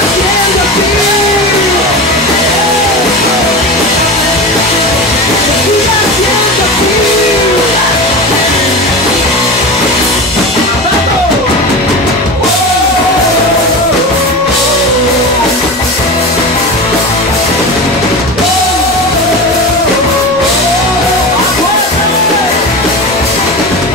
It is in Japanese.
Yeah.